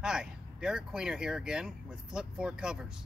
Hi, Derek Queener here again with Flip Fore Covers.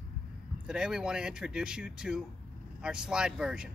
Today we want to introduce you to our slide version.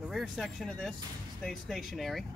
The rear section of this stays stationary.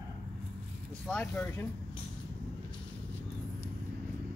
The slide version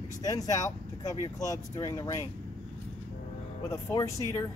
extends out to cover your clubs during the rain. With a four-seater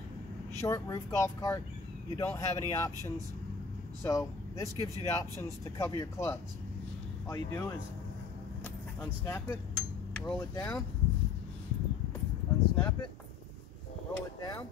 short roof golf cart, you don't have any options. So this gives you the options to cover your clubs. All you do is unsnap it, roll it down, unsnap it, roll it down.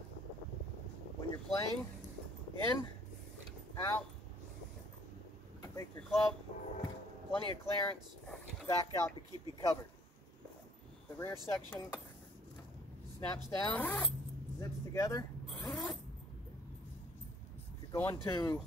When you're playing, in, out, take your club, plenty of clearance, back out to keep you covered. The rear section snaps down, zips together. If you're going to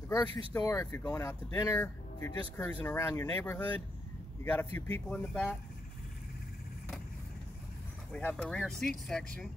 the grocery store, if you're going out to dinner, if you're just cruising around your neighborhood, you got a few people in the back. We have the rear seat section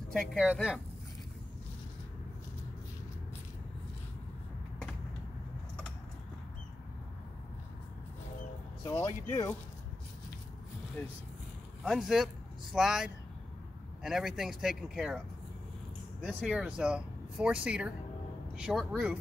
to take care of them. So all you do is unzip, slide, and everything's taken care of. This here is a four-seater, short roof,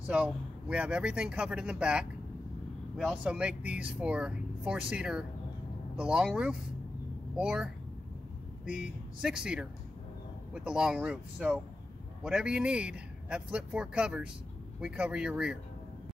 so we have everything covered in the back. We also make these for four-seater, the long roof, or the six-seater with the long roof. So whatever you need at Flip Fore Covers, we cover your rear.